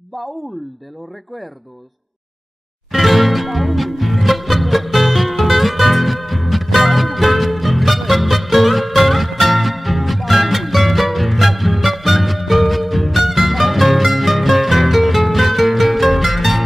Baúl de los recuerdos.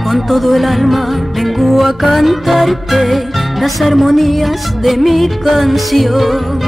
Con todo el alma vengo a cantarte las armonías de mi canción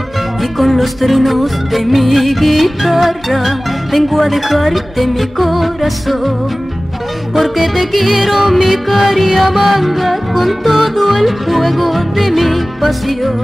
y con los trinos de mi guitarra vengo a dejarte mi corazón. Porque te quiero mi cariamanga con todo el fuego de mi pasión.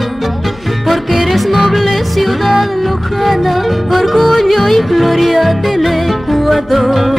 Porque eres noble ciudad lojana, orgullo y gloria del Ecuador.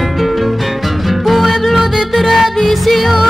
Pueblo de tradición